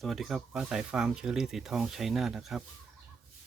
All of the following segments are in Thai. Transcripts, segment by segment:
สวัสดีครับฟ้าสายฟาร์มเชอรี่สีทองชัยนาทนะครับ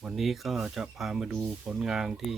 วันนี้ก็จะพามาดูผลงานที่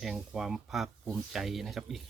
แห่งความภาคภูมิใจนะครับ อีก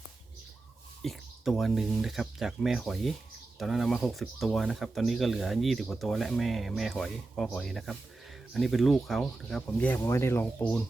อีกตัวหนึ่งนะครับจากแม่หอย ตอนนั้นเอามา 60 ตัวนะครับ ตอนนี้ก็เหลือ 20กว่าตัวและแม่แม่หอยพ่อหอยนะครับ อันนี้เป็นลูกเขานะครับ ผมแยกมาไว้ในรองปูน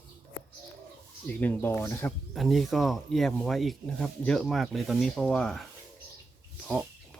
อีกหนึ่งบ่อนะครับ อันนี้ก็แยกมาไว้อีกนะครับ เยอะมากเลยตอนนี้เพราะว่า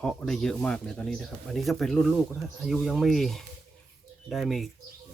เพาะได้เยอะมากเลยตอนนี้นะครับ อันนี้ก็เป็นรุ่นลูกนะอายุยังไม่ได้ไม่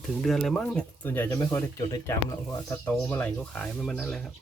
ถึงเดือนเลยมั้งเนี่ย ส่วนใหญ่จะไม่ค่อยได้จดได้จำแล้วเพราะว่าถ้าโตเมื่อไหร่ก็ขายไม่มันนั่นเลยครับ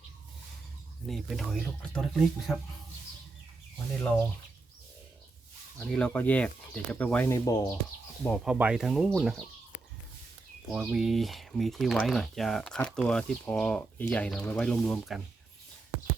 นี่เป็นหอยลูกตัวเล็กๆนะครับไว้ในรอง อันนี้เราก็แยก เดี๋ยวจะไปไว้ในบ่อ บ่อผ้าใบทางนู้นนะครับ พอมีมีที่ไว้หน่อย จะคัดตัวที่พอใหญ่ๆเราไว้ไว้รวมๆกัน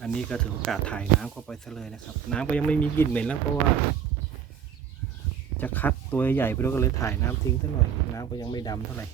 อันนี้ก็ถือโอกาสถ่ายน้ำเข้าไปซะเลยนะครับ น้ำก็ยังไม่มีกลิ่นเหม็นแล้วเพราะว่า จะคัดตัวใหญ่ไปด้วยก็เลยถ่ายน้ำทิ้งซะหน่อยน้ำก็ยังไม่ดำเท่าไหร่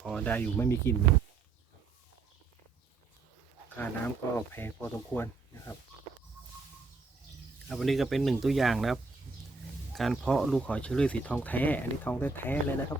พอได้อยู่ไม่มีกลิ่นเหม็นค่าน้ำก็แพงพอสมควรนะครับอะวันนี้ก็เป็นหนึ่งตัวอย่างนะครับ การเพาะลูกหอยเชอรี่สีทองแท้ อันนี้ทองแท้ๆเลยนะครับ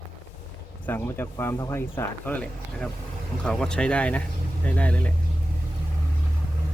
สั่งมาจากฟามทางภาคอีสานเขาเลยแหละนะครับ ของเขาก็ใช้ได้นะ ใช้ได้เลยแหละ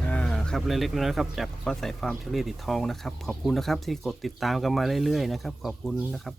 อ่าครับเล็กๆน้อยๆครับจากฟ้าใสฟาร์มเชอรี่ติดทองนะครับขอบคุณนะครับที่กดติดตามกันมาเรื่อยๆนะครับขอบคุณนะครับ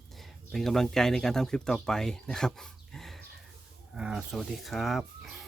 เป็นกำลังใจในการทำคลิปต่อไปนะครับอ่าสวัสดีครับ